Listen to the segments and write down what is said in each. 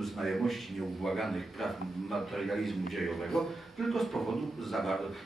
powodu znajomości nieubłaganych praw materializmu dziejowego, tylko z powodu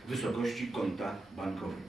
wysokości konta bankowego.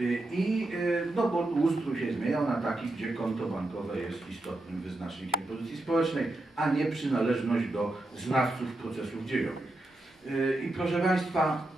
Y, I y, no bo ustrój się zmieniał na taki, gdzie konto bankowe jest istotnym wyznacznikiem pozycji społecznej, a nie przynależność do znawców procesów dziejowych. Y, I proszę Państwa,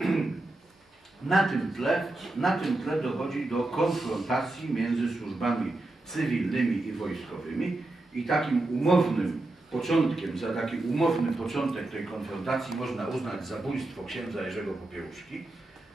na tym tle, na tym tle dochodzi do konfrontacji między służbami cywilnymi i wojskowymi i takim umownym początkiem, za taki umowny początek tej konfrontacji można uznać zabójstwo księdza Jerzego Popiełuszki,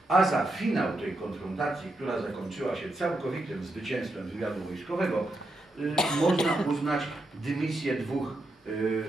a za finał tej konfrontacji, która zakończyła się całkowitym zwycięstwem wywiadu wojskowego, y, można uznać dymisję dwóch y,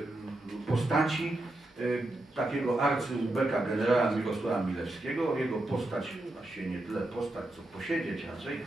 postaci, y, takiego arcyubeka generała Mirosława Milewskiego. Jego postać, właściwie nie tyle postać, co posiedzieć raczej,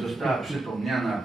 została przypomniana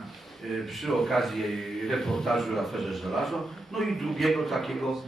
przy okazji reportażu o aferze Żelazo. No i drugiego takiego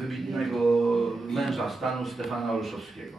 wybitnego męża stanu Stefana Olszowskiego.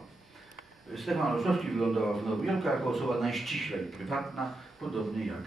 Stefan Olszowski wyglądał w Nowym Jorku jako osoba najściślej prywatna, podobnie jak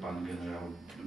pan generał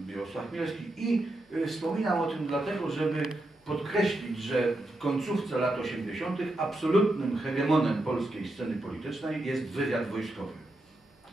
Mirosław Mielski. I wspominam o tym dlatego, żeby podkreślić, że w końcówce lat 80. absolutnym hegemonem polskiej sceny politycznej jest wywiad wojskowy.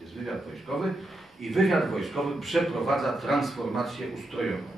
Jest wywiad wojskowy i wywiad wojskowy przeprowadza transformację ustrojową.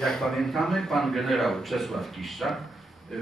Jak pamiętamy, pan generał Czesław Kiszczak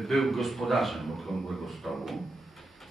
był gospodarzem Okrągłego Stołu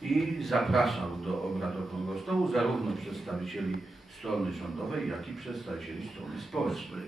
i zapraszał do obrad Okrągłego Stołu zarówno przedstawicieli strony rządowej, jak i przedstawicieli strony społecznej.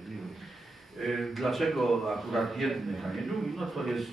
Y, dlaczego akurat jednych, a nie drugich? No to jest,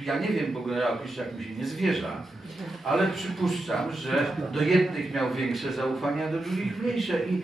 y, ja nie wiem, bo generał Kiszczak mi się nie zwierza, ale przypuszczam, że do jednych miał większe zaufanie, a do drugich mniejsze i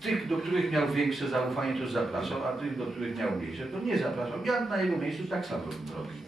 tych, do których miał większe zaufanie, to zapraszał, a tych, do których miał mniejsze, to nie zapraszał. Ja na jego miejscu tak samo bym robił.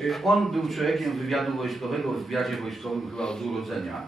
Y, on był człowiekiem wywiadu wojskowego, w wywiadzie wojskowym chyba od urodzenia,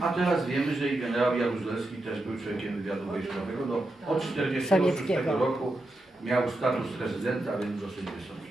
a teraz wiemy, że i generał Jaruzelski też był człowiekiem wywiadu wojskowego. No, od 1946 roku miał status rezydenta, więc dosyć wysoki.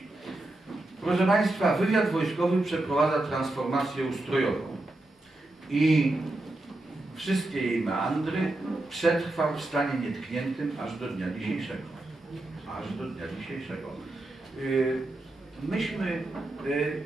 Proszę Państwa, wywiad wojskowy przeprowadza transformację ustrojową i wszystkie jej meandry przetrwał w stanie nietkniętym aż do dnia dzisiejszego. Aż do dnia dzisiejszego. Y, myśmy y,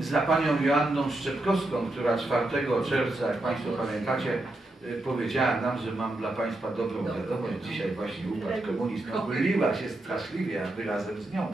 za panią Joanną Szczepkowską, która 4 czerwca, jak Państwo pamiętacie, powiedziała nam, że mam dla Państwa dobrą wiadomość. Dzisiaj właśnie upadł komunizm. Myliła się straszliwie, aby razem z nią.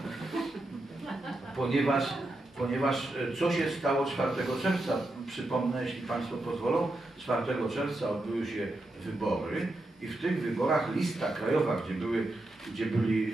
Ponieważ ponieważ e, co się stało 4 czerwca? Przypomnę, jeśli Państwo pozwolą, 4 czerwca odbyły się wybory i w tych wyborach lista krajowa, gdzie, były, gdzie byli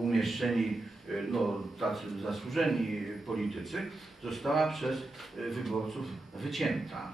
umieszczeni e, no, tacy zasłużeni politycy, została przez e, wyborców wycięta.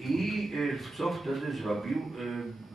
I co wtedy zrobił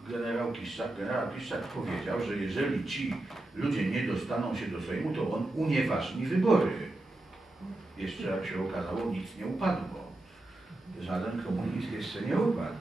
generał Kiszczak? Generał Kiszczak powiedział, że jeżeli ci ludzie nie dostaną się do Sejmu, to on unieważni wybory jeszcze jak się okazało nic nie upadło. Żaden komunizm jeszcze nie upadł.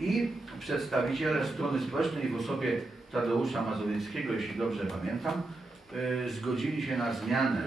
I przedstawiciele strony społecznej w osobie Tadeusza Mazowieckiego, jeśli dobrze pamiętam, zgodzili się na zmianę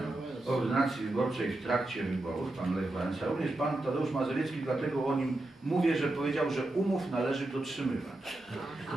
ordynacji wyborczej w trakcie wyborów, pan Lech Wałęsa, również pan Tadeusz Mazowiecki, dlatego o nim mówię, że powiedział, że umów należy dotrzymywać.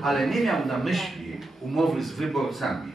Ale nie miał na myśli umowy z wyborcami,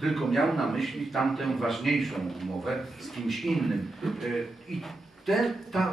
tylko miał na myśli tamtę ważniejszą umowę z kimś innym. E, I te, ta, e,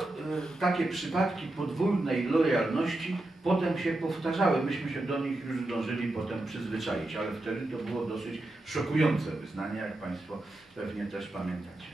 takie przypadki podwójnej lojalności potem się powtarzały. Myśmy się do nich już zdążyli potem przyzwyczaić, ale wtedy to było dosyć szokujące wyznanie, jak Państwo pewnie też pamiętacie.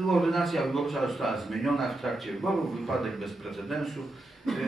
E, ordynacja wyborcza została zmieniona w trakcie wyborów, wypadek bez precedensu.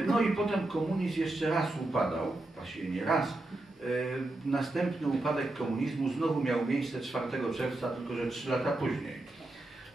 No i potem komunizm jeszcze raz upadał, właściwie nie raz, E, następny upadek komunizmu znowu miał miejsce 4 czerwca, tylko że 3 lata później.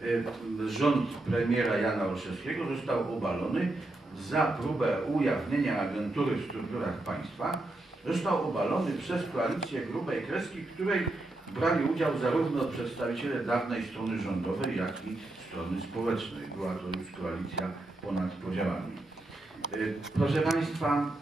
E, rząd premiera Jana Olszewskiego został obalony za próbę ujawnienia agentury w strukturach państwa. Został obalony przez koalicję grubej kreski, w której brali udział zarówno przedstawiciele dawnej strony rządowej, jak i strony społecznej. Była to już koalicja ponad podziałami. E, proszę Państwa,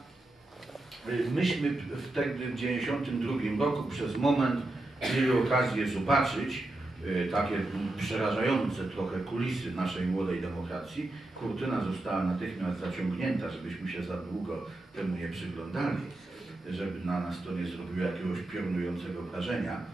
myśmy wtedy w 1992 roku przez moment mieli okazję zobaczyć takie przerażające trochę kulisy naszej młodej demokracji. Kurtyna została natychmiast zaciągnięta, żebyśmy się za długo temu nie przyglądali, żeby na nas to nie zrobiło jakiegoś piorunującego wrażenia.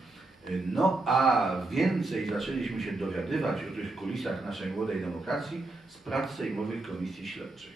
No a więcej zaczęliśmy się dowiadywać o tych kulisach naszej młodej demokracji z prac sejmowych komisji śledczych.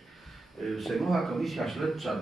Y, Sejmowa Komisja Śledcza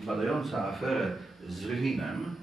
badająca aferę z Rwinem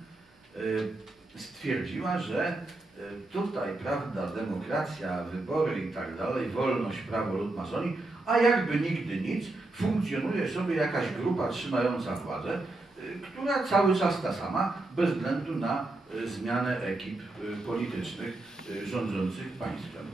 y, stwierdziła, że y, tutaj, prawda, demokracja, wybory i tak dalej, wolność, prawo lud masoni, a jakby nigdy nic, funkcjonuje sobie jakaś grupa trzymająca władzę, y, która cały czas ta sama, bez względu na y, zmianę ekip politycznych rządzących państwem.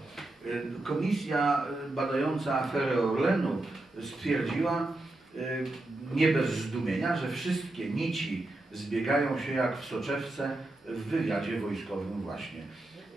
Komisja badająca aferę Orlenu stwierdziła, nie bez zdumienia, że wszystkie nici zbiegają się jak w soczewce w wywiadzie wojskowym właśnie.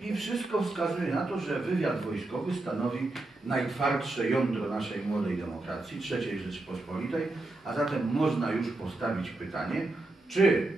I wszystko wskazuje na to, że wywiad wojskowy stanowi najtwardsze jądro naszej młodej demokracji, III Rzeczypospolitej, a zatem można już postawić pytanie, czy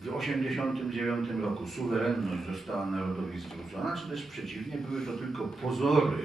w 1989 roku suwerenność została narodowi zwrócona, czy też przeciwnie, były to tylko pozory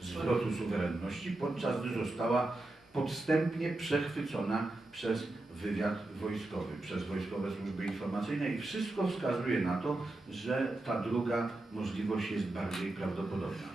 zwrotu suwerenności, podczas gdy została podstępnie przechwycona przez wywiad wojskowy, przez wojskowe służby informacyjne i wszystko wskazuje na to, że ta druga możliwość jest bardziej prawdopodobna.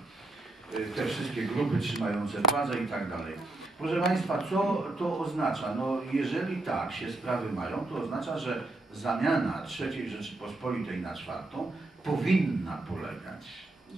Y, Te wszystkie grupy trzymające władzę i tak dalej. Proszę Państwa, co to oznacza? No, jeżeli tak się sprawy mają, to oznacza, że zamiana III Rzeczypospolitej na czwartą powinna polegać.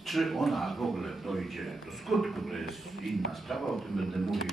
Czy ona w ogóle dojdzie do skutku, to jest inna sprawa, o tym będę mówił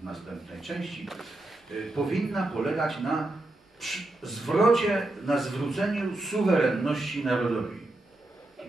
w następnej części. Y, Powinna polegać na zwrocie, na zwróceniu suwerenności narodowi.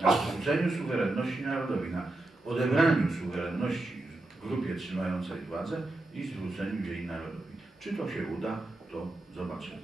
Na zwróceniu suwerenności narodowi, na odebraniu suwerenności grupie trzymającej władzę i zwróceniu jej narodowi. Czy to się uda, to zobaczymy.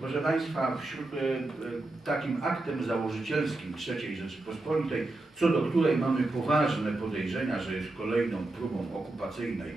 Proszę Państwa, wśród, e, e, takim aktem założycielskim III Rzeczypospolitej, co do której mamy poważne podejrzenia, że jest kolejną próbą okupacyjnej,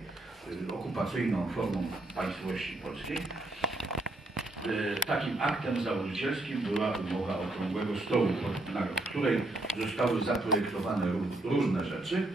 okupacyjną formą państwowości polskiej, e, takim aktem założycielskim była umowa Okrągłego Stołu, na której zostały zaprojektowane ró- różne rzeczy,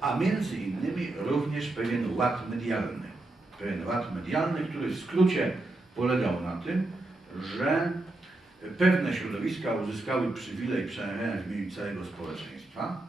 a między innymi również pewien ład medialny. Pewien ład medialny, który w skrócie polegał na tym, że pewne środowiska uzyskały przywilej przemawiania w imieniu całego społeczeństwa,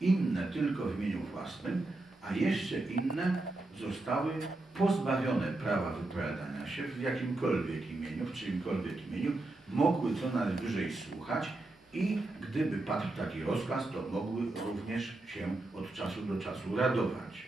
inne tylko w imieniu własnym, a jeszcze inne zostały pozbawione prawa wypowiadania się w jakimkolwiek imieniu, w czyimkolwiek imieniu, mogły co najwyżej słuchać i gdyby padł taki rozkaz, to mogły również się od czasu do czasu radować.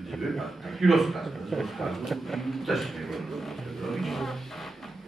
Gdyby padł taki rozkaz, bez rozkazu też nie wolno tego robić.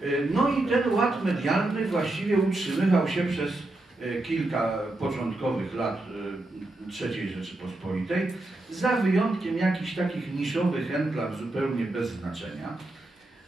Y, No i ten ład medialny właściwie utrzymywał się przez kilka początkowych lat y, III Rzeczypospolitej, za wyjątkiem jakichś takich niszowych enklaw zupełnie bez znaczenia.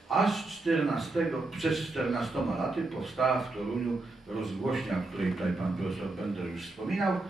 Aż 14, przez 14 laty powstała w Toruniu rozgłośnia, o której tutaj pan profesor Bender już wspominał,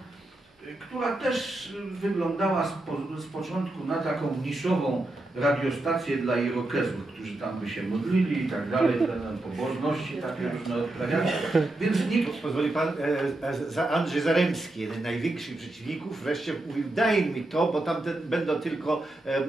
która też wyglądała z, po, z początku na taką niszową radiostację dla irokezów, którzy tam by się modlili i tak dalej, pobożności takie różne odprawiali, więc nikt Pozwoli pan, e, e, za Andrzej Zaremski, jeden z największych przeciwników, wreszcie mówił, daj mi to, bo tam będą tylko e, e,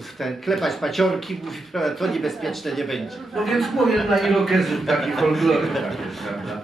w ten, klepać paciorki, mówi, to niebezpieczne nie będzie. No więc mówię na irokezów taki folklory tak jest, prawda?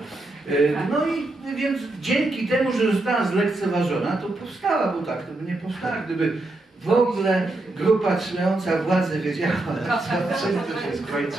Y, No i więc dzięki temu, że została zlekceważona, to powstała, bo tak to by nie powstała, gdyby w ogóle grupa trzymająca władzę wiedziała, co, czym to się skończy.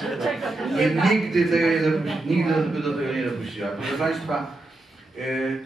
I nigdy tego nie dopuści, nigdy by do tego nie dopuściła. Proszę Państwa, y,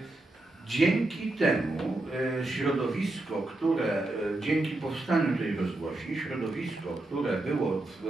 dzięki temu y, środowisko, które, dzięki powstaniu tej rozgłośni, środowisko, które było w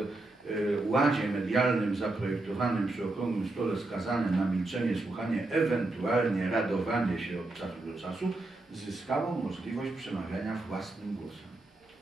ładzie medialnym zaprojektowanym przy okrągłym stole skazane na milczenie, słuchanie, ewentualnie radowanie się od czasu do czasu, zyskało możliwość przemawiania własnym głosem.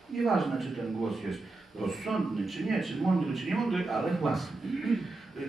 Nieważne, czy ten głos jest rozsądny, czy nie, czy mądry, czy nie mądry, ale własny.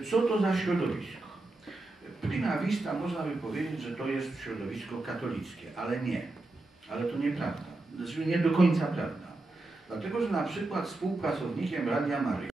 Co to za środowisko? Prima vista można by powiedzieć, że to jest środowisko katolickie, ale nie. Ale to nieprawda. Znaczy nie do końca prawda. Dlatego, że na przykład współpracownikiem Radia Maryja